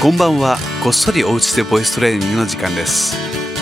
こんばんは。こっそりお家でボイストレーニングの時間です。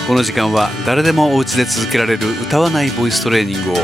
この時間は誰でもお家で続けられる歌わないボイストレーニングを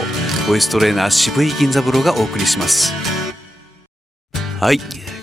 ボイストレーナー渋井銀座風呂がお送りします。はい。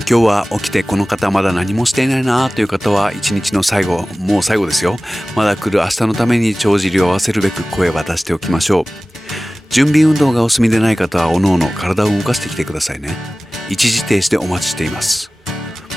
今日は起きてこの方まだ何もしていないなという方は一日の最後もう最後ですよ。まだ来る明日のために帳尻を合わせるべく声は出しておきましょう。準備運動がお済みでない方はおのおの体を動かしてきてくださいね。一時停止でお待ちしています。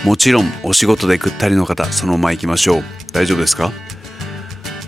もちろんお仕事でぐったりの方そのまま行きましょう。大丈夫ですか？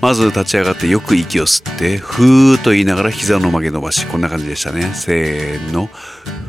まず立ち上がってよく息を吸ってふーと言いながら膝の曲げ伸ばし。こんな感じでしたね。せーの。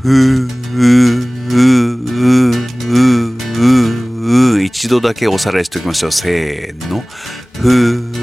ふー一度だけおさらいしておきましょうせーのふー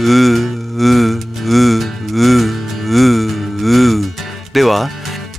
では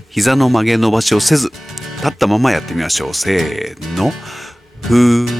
膝の曲げ伸ばしをせず立ったままやってみましょうせーのふふ う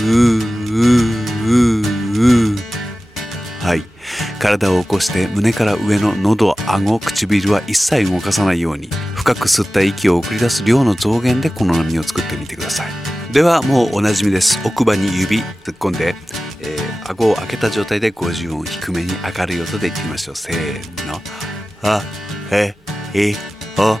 はい。体を起こして胸から上の喉顎唇は一切動かさないように深く吸った息を送り出す量の増減でこの波を作ってみてください。ではもうおなじみです。奥歯に指突っ込んで、えー、顎を開けた状態で50音低めに明るい音で言ってみましょう。せーの「あへいおう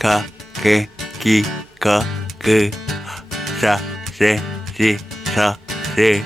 かけきかくさせしさせ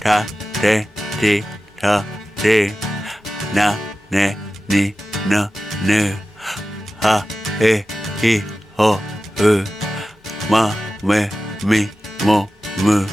たて。ti ta ti na ne ni na nu ha he hi ho hu ma me mi mo mu.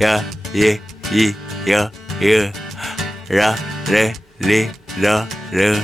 Ya ye yi ya ye. Ra re li la re.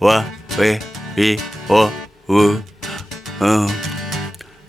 Wa we bi ho wu. Uh.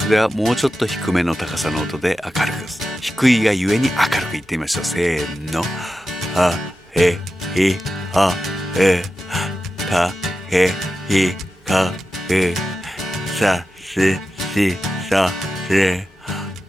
ではもうちょっと低めの高さの音で明るく低いがゆえに明るく言ってみましょう。せーの。はへひはへたへひかへさししさせ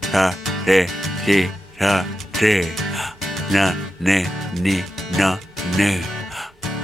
たてしさせなねになね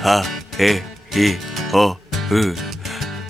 はへひほう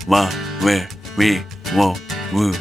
まめみもむ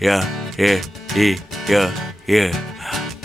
やへいやへ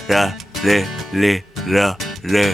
られれられ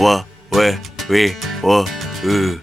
わ we we わう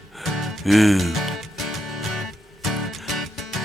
う。ん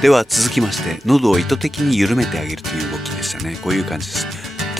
では続きまして喉を意図的に緩めてあげるという動きでしたね。こういう感じです。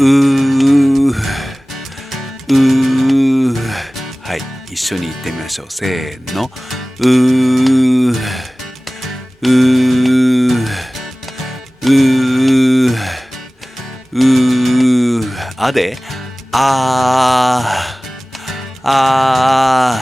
うーうー。はい。一緒に言ってみましょう。せーの。うー。うー。あであーあ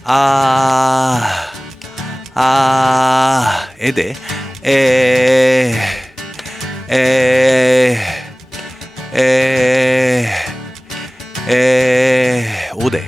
ーあーあーえでえーえーえーえーおで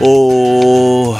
おー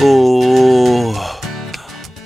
おー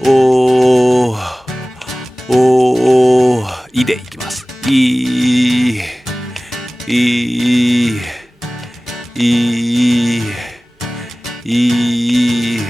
おーおーいでいきます。いいいいいいいい。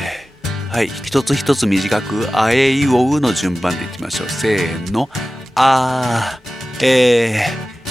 はい一つ一つ短くあえいおうの順番でいきましょう。せーの。あえ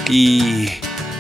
い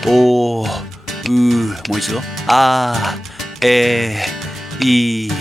おうもう一度。あえい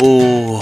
おう。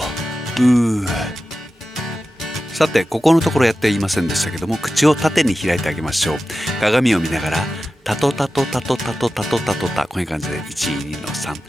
さてここのところやっていませんでしたけども口を縦に開いてあげましょう。鏡を見ながらタトタトタトタトタトタトタこういう感じで12の3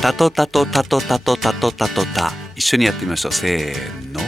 タトタトタトタトタトタトタ一緒にやってみましょう。せーの。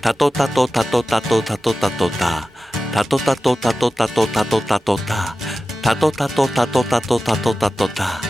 タトタトタトタトタトタトタタトタトタトタトタトタトタタトタトタトタトタトタトタ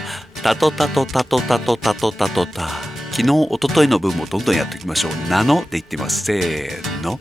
タトタトタトタトタトタトタ昨日一昨日の分もどんどんやっていきましょう。ナノで言ってます。せーの。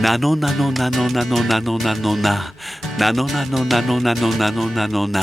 ナノナノナノナノナノナノナ。ナノナノナノナノナノナノナ。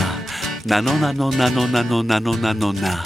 ナノナノナノナノナノナノナ。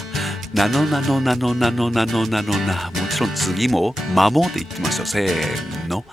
ナノナノナノナノナノナノナ。もちろん次も、マモで言ってみましょう。せーの。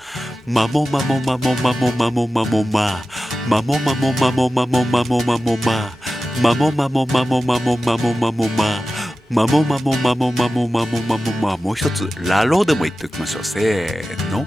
まもまもまもまもまもまもままもまもまもまもまもまもままもまもまもまもまもまもままもまもまもまもまもまもまもう一つラロでも言っておきましょう。せーの。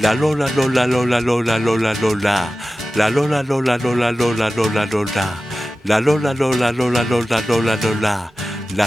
ラロラロラロラロラロラロラ。ラロラロラロラロラロラロラ。ラロラロラロラロラロラ。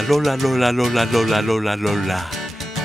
ロララロラロラロラロラロラ。ロラ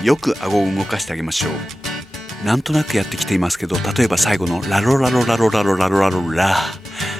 よく顎を動かしてあげましょう。なんとなくやってきていますけど例えば最後のラロラロラロラロラロラロラ。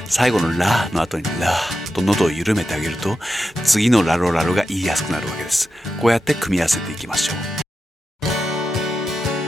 最後のラの後にラ。と喉を緩めてあげると次のラロラロが言いやすくなるわけです。こうやって組み合わせていきましょ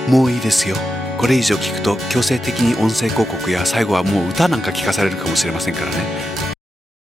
う。もういいですよ。これ以上聞くと強制的に音声広告や最後はもう歌なんか聞かされるかもしれませんからね。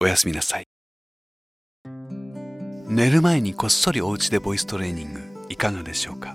おやすみなさい。寝る前にこっそりお家でボイストレーニングいかがでしょうか？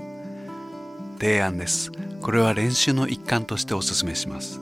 提案です。これは練習の一環としてお勧めします。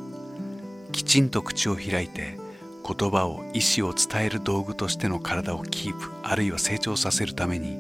きちんと口を開いて言葉を意思を伝える道具としての体をキープあるいは成長させるために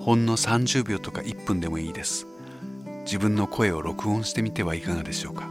ほんの30秒とか1分でもいいです。自分の声を録音してみてはいかがでしょうか。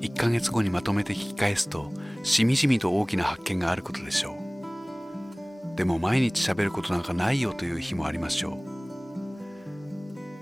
1ヶ月後にまとめて聞き返すとしみじみと大きな発見があることでしょう。でも毎日喋ることなんかないよという日もありましょ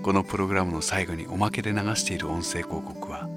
う。このプログラムの最後におまけで流している音声広告は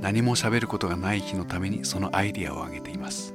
何も喋ることがない日のためにそのアイディアを挙げています。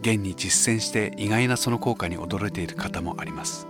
現に実践して意外なその効果に驚いている方もあります。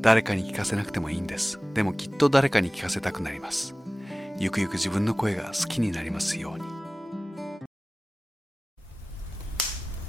誰かに聞かせなくてもいいんです。でもきっと誰かに聞かせたくなります。ゆくゆく自分の声が好きになりますように。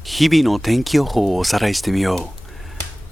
日々の天気予報をおさらいしてみよう。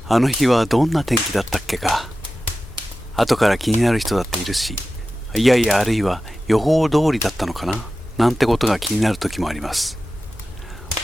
あの日はどんな天気だったっけか。後から気になる人だっているし。いやいやあるいは予報通りだったのかな？なんてことが気になる時もあります。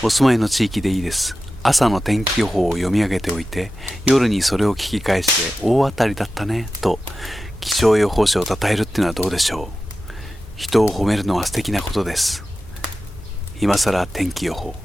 お住まいの地域でいいです。朝の天気予報を読み上げておいて夜にそれを聞き返して大当たりだったねと気象予報士を称えるっていうのはどうでしょう？人を褒めるのは素敵なことです。今更天気予報。